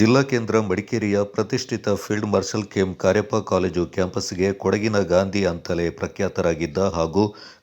ಜಿಲ್ಲಾ ಕೇಂದ್ರ ಮಡಿಕೇರಿಯ ಪ್ರತಿಷ್ಠಿತ field marshal KM Cariappa college ಕ್ಯಾಂಪಸ್ಗೆ ಕೊಡಗಿನ ಗಾಂಧಿ ಅಂತಲೇ ಪ್ರಖ್ಯಾತರಾಗಿದ್ದ ಹಾಗೂ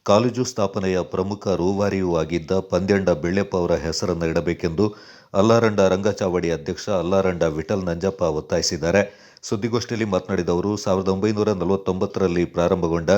ಕಾಲೇಜು ಸ್ಥಾಪನೆಯ ಪ್ರಮುಖ ರೂವಾರಿಯೂ ಆಗಿದ್ದ ಪಂದ್ಯಂಡ ಬೆಳ್ಳೆಪ್ಪ ಅವರ ಹೆಸರನ್ನು ಇಡಬೇಕೆಂದು ಅಲ್ಲಾರಂಡ ರಂಗಚಾವಡಿ ಅಧ್ಯಕ್ಷ ಅಲ್ಲಾರಂಡ ವಿಠಲ್ ನಂಜಪ್ಪ ಒತ್ತಾಯಿಸಿದ್ದಾರೆ. ಸುದ್ದಿಗೋಷ್ಠಿಯಲ್ಲಿ ಮಾತನಾಡಿದ ಅವರು, ಸಾವಿರದ ಒಂಬೈನೂರ ನಲವತ್ತೊಂಬತ್ತರಲ್ಲಿ ಪ್ರಾರಂಭಗೊಂಡ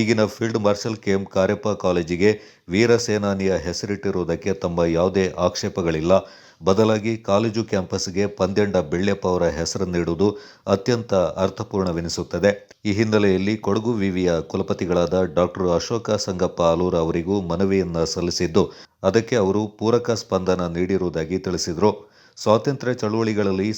ಈಗಿನ ಫೀಲ್ಡ್ ಮಾರ್ಷಲ್ ಕೆಎಂ ಕಾರ್ಯಪ್ಪ ಕಾಲೇಜಿಗೆ ವೀರ ಸೇನಾನಿಯ ಹೆಸರಿಟ್ಟಿರುವುದಕ್ಕೆ ತಮ್ಮ ಯಾವುದೇ ಆಕ್ಷೇಪಗಳಿಲ್ಲ. ಬದಲಾಗಿ ಕಾಲೇಜು ಕ್ಯಾಂಪಸ್ಗೆ ಪಂದ್ಯಂಡ ಬೆಳ್ಳೆಪ್ಪ ಅವರ ಹೆಸರನ್ನಿಡುವುದು ಅತ್ಯಂತ ಅರ್ಥಪೂರ್ಣವೆನಿಸುತ್ತದೆ. ಈ ಹಿನ್ನೆಲೆಯಲ್ಲಿ ಕೊಡಗು ವಿವಿಯ ಕುಲಪತಿಗಳಾದ ಡಾಕ್ಟರ್ ಅಶೋಕ ಸಂಗಪ್ಪ ಆಲೂರ್ ಅವರಿಗೂ ಮನವಿಯನ್ನ ಸಲ್ಲಿಸಿದ್ದು, ಅದಕ್ಕೆ ಅವರು ಪೂರಕ ಸ್ಪಂದನ ನೀಡಿರುವುದಾಗಿ ತಿಳಿಸಿದರು. ಸ್ವಾತಂತ್ರ್ಯ ಚಳುವಳಿಗಳಲ್ಲಿ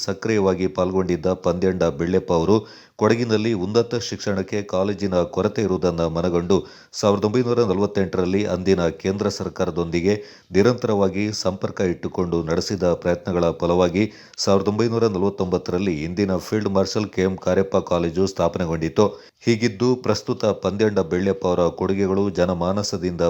ಸಕ್ರಿಯವಾಗಿ ಪಾಲ್ಗೊಂಡಿದ್ದ ಪಂದ್ಯಂಡ ಬೆಳ್ಳೆಪ್ಪ ಅವರು ಕೊಡಗಿನಲ್ಲಿ ಉನ್ನತ ಶಿಕ್ಷಣಕ್ಕೆ ಕಾಲೇಜಿನ ಕೊರತೆ ಇರುವುದನ್ನು ಮನಗಂಡು ಸಾವಿರದ ಒಂಬೈನೂರ ನಲವತ್ತೆಂಟರಲ್ಲಿ ಅಂದಿನ ಕೇಂದ್ರ ಸರ್ಕಾರದೊಂದಿಗೆ ನಿರಂತರವಾಗಿ ಸಂಪರ್ಕ ಇಟ್ಟುಕೊಂಡು ನಡೆಸಿದ ಪ್ರಯತ್ನಗಳ ಫಲವಾಗಿ ಸಾವಿರದ ಒಂಬೈನೂರ ನಲವತ್ತೊಂಬತ್ತರಲ್ಲಿ ಇಂದಿನ field marshal KM Cariappa college ಸ್ಥಾಪನೆಗೊಂಡಿತು ಹೀಗಿದ್ದು ಪ್ರಸ್ತುತ ಪಂದ್ಯಂಡ ಬೆಳ್ಳೆಪ್ಪ ಅವರ ಕೊಡುಗೆಗಳು ಜನಮಾನಸದಿಂದ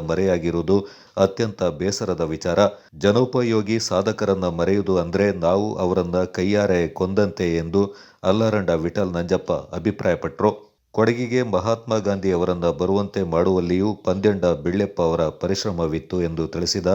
ಮರೆಯಾಗಿರುವುದು ಅತ್ಯಂತ ಬೇಸರದ ವಿಚಾರ. ಜನೋಪಯೋಗಿ ಸಾಧಕರನ್ನ ಮರೆಯುವುದು ಅಂದ್ರೆ ನಾವು ಅವರನ್ನ ಕೈಯಾರೆ ಕೊಂದಂತೆ ಎಂದು ಅಲ್ಲಾರಂಡ ವಿಠಲ್ ನಂಜಪ್ಪ ಅಭಿಪ್ರಾಯಪಟ್ಟರು ಕೊಡಗಿಗೆ ಮಹಾತ್ಮ ಗಾಂಧಿ ಅವರನ್ನ ಬರುವಂತೆ ಮಾಡುವಲ್ಲಿಯೂ ಪಂದ್ಯಂಡ ಬೆಳ್ಳೆಪ್ಪ ಅವರ ಪರಿಶ್ರಮವಿತ್ತು ಎಂದು ತಿಳಿಸಿದ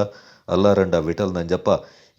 ಅಲ್ಲಾರಂಡ ವಿಠಲ್ ನಂಜಪ್ಪ,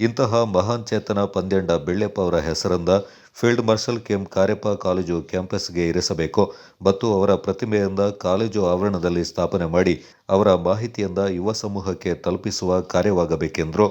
ಇಂತಹ ಮಹಾನ್ ಚೇತನ ಪಂದ್ಯಂಡ ಬೆಳ್ಳೆಪ್ಪ ಅವರ ಹೆಸರಿಂದ field marshal KM Cariappa college ಕ್ಯಾಂಪಸ್ಗೆ ಇರಿಸಬೇಕು. ಮತ್ತು ಅವರ ಪ್ರತಿಮೆಯಿಂದ ಕಾಲೇಜು ಆವರಣದಲ್ಲಿ ಸ್ಥಾಪನೆ ಮಾಡಿ ಅವರ ಮಾಹಿತಿಯಿಂದ ಯುವ ಸಮೂಹಕ್ಕೆ ತಲುಪಿಸುವ ಕಾರ್ಯವಾಗಬೇಕೆಂದರು.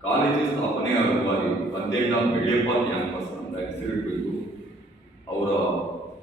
ಕಾಲೇಜು ಸ್ಥಾಪನೆಯ ಅಂಗವಾಗಿ ಪಂದ್ಯಂಡ ಬೆಳ್ಳೆಪ್ಪ ಕ್ಯಾಂಪಸ್ ಅಂತ ಹೆಸರಿಡಬೇಕು. ಅವರ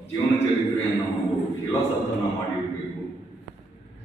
ಜೀವನ ಚರಿತ್ರೆಯನ್ನು ಒಂದು ಶಿಲಾಸತ್ತನ್ನು ಮಾಡಿಡಬೇಕು.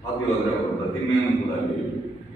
ಸಾಧ್ಯವಾದರೆ ಅವರ ಪ್ರತಿಮೆಯನ್ನು ಕೂಡ ಅಲ್ಲಿ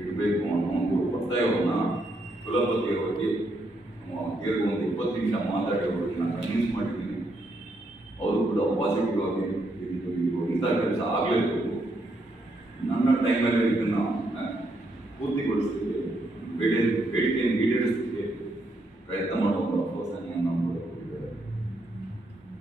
ಇಡಬೇಕು ಅನ್ನೋ ಒಂದು ಒತ್ತಾಯವನ್ನು ಕುಲಪತಿಯ ನಾವು ದೀರ್ಘ ಒಂದು ಇಪ್ಪತ್ತು ನಿಮಿಷ ಮಾತಾಡಿ ನಾನು ಕನ್ವಿನ್ಸ್ ಮಾಡಿದ್ದೀನಿ. ಅವರು ಕೂಡ ಪಾಸಿಟಿವ್ ಆಗಿ ಇಂಥ ಕೆಲಸ ಆಗಲೇಬೇಕು. ನನ್ನ ಟೈಮಲ್ಲಿ ಇದನ್ನು ಪೂರ್ತಿಗೊಳಿಸಲಿಕ್ಕೆ, ಬೇಡಿ, ಬೇಡಿಕೆಯನ್ನು ಈಡೇರಿಸಲಿಕ್ಕೆ ಪ್ರಯತ್ನ ಮಾಡುವಂಥ ಪ್ರೋತ್ಸಾಹವನ್ನು ಕೂಡ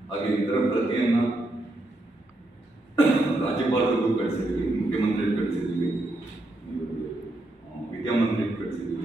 ಹಾಗೆ ಇದರ ಪ್ರತಿಯನ್ನು ರಾಜ್ಯಪಾಲರಿಗೂ ಕಳಿಸಿದ್ದೀವಿ ಮುಖ್ಯಮಂತ್ರಿಗೂ ಕಳಿಸಿದ್ದೀವಿ ಆ, ವಿದ್ಯಾಮಂತ್ರಿಗೂ ಕಳಿಸಿದ್ದೀವಿ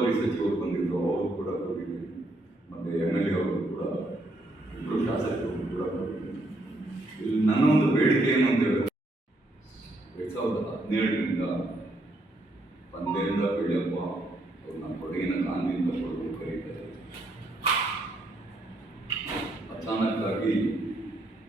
ಉಸ್ತುವಾರಿ ಸಚಿವರು ಬಂದಿದ್ದರು ಅವರು ಕೂಡ ಕೊಟ್ಟಿದ್ದೀವಿ ಮತ್ತು ಎಂ ಎಲ್ ಎ ಅವರು ಕೂಡ ಇಬ್ಬರು ಶಾಸಕರು ಕೂಡ ಕೊಟ್ಟಿದ್ದೀವಿ ಇಲ್ಲಿ ನನ್ನ ಒಂದು ಬೇಡಿಕೆ ಏನು ಅಂತ ಹೇಳಿದ್ರೆ, ಎರಡ್ ಸಾವಿರದ ಹದಿನೇಳರಿಂದ ಪಂದ್ಯದಿಂದ ಬೆಳೆಯಪ್ಪ. ಅವ್ರನ್ನ ಕೊಡಗಿನ ಗಾಂಧಿಯಿಂದ ಕೊಡಗು ಕರೀತಾರೆ ಅಚಾನಕ್ಕಾಗಿ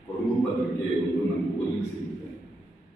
ಕೊಡಗು ಪತ್ರಿಕೆ ಒಂದು ನನಗೆ ಓದಲಿಕ್ಕೆ ಸಿಗುತ್ತೆ.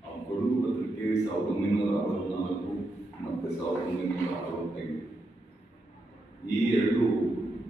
ಆ ಕೊಡಗು ಪತ್ರಿಕೆ ಸಾವಿರದ ಒಂಬೈನೂರ ಅರವತ್ನಾಲ್ಕು ಮತ್ತು ಸಾವಿರದ ಒಂಬೈನೂರ ಅರವತ್ತೈದು. ಈ ಎರಡು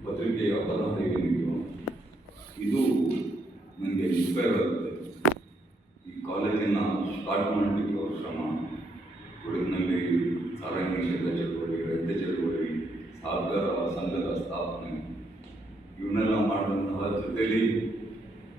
ಪತ್ರಿಕೆಯ ಬರಹ ಹೇಗಿದೆಯೋ ಇದು ನನಗೆ ಇನ್ಸ್ಪೈರ್ ಆಗುತ್ತೆ. ಈ ಕಾಲೇಜನ್ನು ಸ್ಟಾರ್ಟ್ ಮಾಡಲಿಕ್ಕೆ ಅವ್ರ ಶ್ರಮ. ಕೊಡಗಿನಲ್ಲಿ ಸಾರಂಗಿ ನಿಷೇಧ ಚಟುವಟಿಕೆ ರೈತ ಚಳವಳಿ ಸಹಕಾರ ಸಂಘದ ಸ್ಥಾಪನೆ. ಇವನ್ನೆಲ್ಲ ಮಾಡಿದಂತಹ ಜೊತೆಯಲ್ಲಿ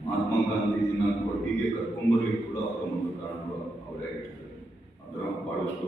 ಮಹಾತ್ಮ ಗಾಂಧೀಜಿನ ಕೊಡಗಿಗೆ ಕರ್ಕೊಂಬರ್ಲಿಕ್ಕೆ ಕೂಡ ಅವರ ಒಂದು ಕಾರಣಗಳು ಅವರೇ ಆಗಿರ್ತಾರೆ. ಅದರ ಭಾಳಷ್ಟು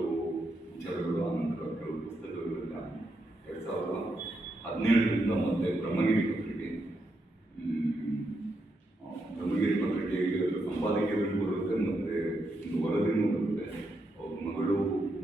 ವಿಚಾರಗಳು ಆನಂತರ ಕೆಲವು ಪುಸ್ತಕಗಳೆಲ್ಲ ಎರಡು ಸಾವಿರದ ಹದಿನೇಳರಿಂದ ಮತ್ತೆ ಬ್ರಹ್ಮಗಿರಿ ಪತ್ರಿಕೆ ಹ್ಮ್, ಆ, ಬ್ರಹ್ಮಗಿರಿ ಪತ್ರಿಕೆಗೆ ಅದರ ಸಂಪಾದಕೀಯಗಳು ಬರುತ್ತೆ ಮತ್ತು ಒಂದು ವರದಿನೂ ಬರುತ್ತೆ ಅವ್ರ ಮಗಳು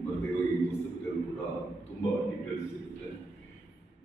ಬರೆದಿರೋ ಈ ಪುಸ್ತಕದಲ್ಲಿ ಕೂಡ ತುಂಬ ಡೀಟೇಲ್ಸ್ ಸಿಗುತ್ತೆ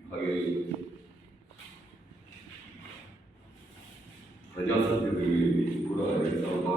ಹಾಗೆ ಪ್ರಜಾಸತ್ಯದಲ್ಲಿ ಕೂಡ ಎರಡು ಸಾವಿರದ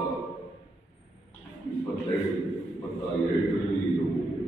ಇಪ್ಪತ್ತೆರಡು ಇಪ್ಪತ್ತ ಎರಡರಲ್ಲಿ ಇದು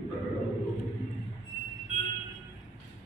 ಪ್ರಕಟ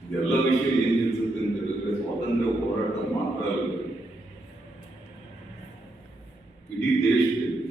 ಇದೆಲ್ಲ ವಿಷಯ ಏನು ತಿಳಿಸುತ್ತೆ ಅಂತ ಹೇಳಿದ್ರೆ ಸ್ವಾತಂತ್ರ್ಯ ಹೋರಾಟ ಮಾತ್ರ ಅಲ್ಲ. ಇಡೀ ದೇಶದಲ್ಲಿ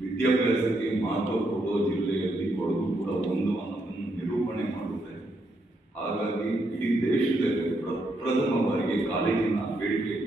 ವಿದ್ಯಾಭ್ಯಾಸಕ್ಕೆ ಮಹತ್ವ ಕೊಡೋ ಜಿಲ್ಲೆಯಲ್ಲಿ ಕೊಡಗು ಕೂಡ ಒಂದು ಅನ್ನೋದನ್ನು ನಿರೂಪಣೆ ಮಾಡುತ್ತೆ. ಹಾಗಾಗಿ ಇಡೀ ದೇಶದಲ್ಲಿ ಪ್ರ- ಪ್ರಥಮ ಬಾರಿಗೆ ಕಾಲೇಜಿನ ಬೇಡಿಕೆ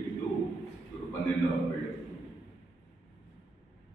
ಇವರು ಬೆಳೆ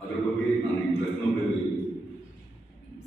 ಅದರ ಬಗ್ಗೆ ನಾನು ಈ ಪ್ರೆಸ್ ನೋಟಲ್ಲಿ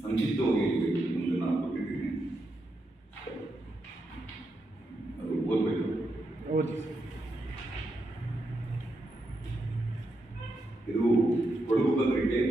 ಸಂಕ್ಷಿಪ್ತವಾಗಿ ಮುಂದೆ ನಾನು ಕೊಟ್ಟಿದ್ದೀನಿ. ಅದು ಓದಬೇಕು. ಓದಿ. ಇದು ಕೊಡಗು ಪತ್ರಿಕೆ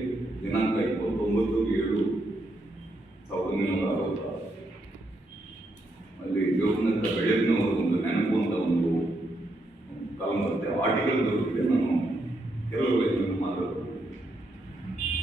ದಿನಾಂಕ ಇಪ್ಪತ್ತೊಂಬತ್ತು ಏಳು ಸಾವಿರದ ಒಂಬೈನೂರ ಅರವತ್ತಾರು. ಅಲ್ಲಿ ದೇವನಂತ ಬೆಳೆದಿನವರ ಒಂದು ನೆನಪು ಅಂತ ಒಂದು ಕಾಲಂಬರುತ್ತೆ ಆರ್ಟಿಕಲ್ ದೊರಕಿದೆ ನಾನು ಕೆಲವು ಮಾತಾಡ್ತೀನಿ.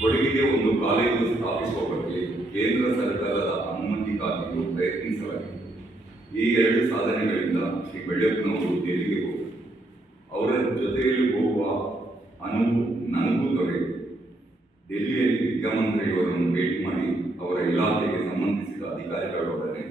ಕೊಡಗಿಗೆ ಒಂದು ಕಾಲೇಜು ಸ್ಥಾಪಿಸುವ ಬಗ್ಗೆ ಕೇಂದ್ರ ಸರ್ಕಾರದ ಅನುಮತಿಗಾಗಿಯೂ ಪ್ರಯತ್ನಿಸಲಾಗಿದೆ. ಈ ಎರಡು ಸಾಧನೆಗಳಿಂದ ಶ್ರೀ ಬೆಳ್ಳಪ್ಪನವರು ದೆಹಲಿಗೆ ಹೋಗಿ ಅವರ ಜೊತೆಯಲ್ಲಿ ಹೋಗುವ ಅನುಭವ ನನಗೂ ದೊರೆಯಿತು. ಡೆಲ್ಲಿಯಲ್ಲಿ ಮುಖ್ಯಮಂತ್ರಿಯವರನ್ನು ಭೇಟಿ ಮಾಡಿ ಅವರ ಇಲಾಖೆಗೆ ಸಂಬಂಧಿಸಿದ ಅಧಿಕಾರಿಗಳೊಡನೆ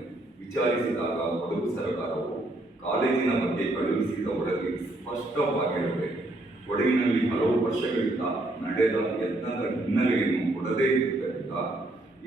ವಿಚಾರಿಸಿದಾಗ ಕೊಡಗು ಸರ್ಕಾರವು ಕಾಲೇಜಿನ ಬಗ್ಗೆ ಕಳುಹಿಸಿದ ವರದಿ ಸ್ಪಷ್ಟವಾಗಿರಬೇಕು ಕೊಡಗಿನಲ್ಲಿ ಹಲವು ವರ್ಷಗಳಿಂದ ನಡೆದ ಯತ್ನದ ಹಿನ್ನೆಲೆಯನ್ನು ಕೊಡದೇ ಇದ್ದರಿಂದ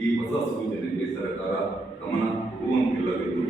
ಈ ಹೊಸ ಸೂಚನೆಗೆ ಸರ್ಕಾರ ಗಮನ ಕೊಡುವಂತಿಲ್ಲವೆಂದು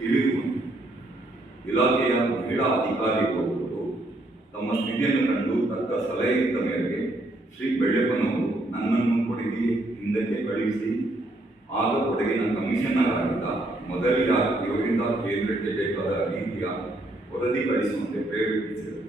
ತಿಳಿದು. ಇಲಾಖೆಯ ಮಹಿಳಾ ಅಧಿಕಾರಿಗಳು ತಮ್ಮ ಸ್ಥಿತಿಯನ್ನು ಕಂಡು ತಕ್ಕ ನಡೆಸುವಂತೆ ಪ್ರೇರೇಪಿಸಿದರು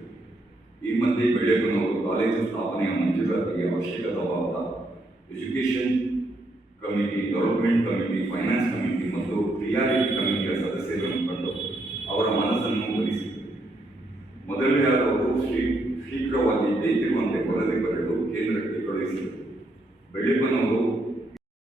ಈ ಮಧ್ಯೆ ಬೆಳಗುನವರು ಕಾಲೇಜು ಸ್ಥಾಪನೆಯ ಮಂಜೂರಾತಿಗೆ ಅವಶ್ಯಕವಾದ education committee development committee finance committee ಮತ್ತು ಪ್ರಿಯಾರಿಟಿ ಕಮಿಟಿಯ